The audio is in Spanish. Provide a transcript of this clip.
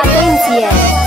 cu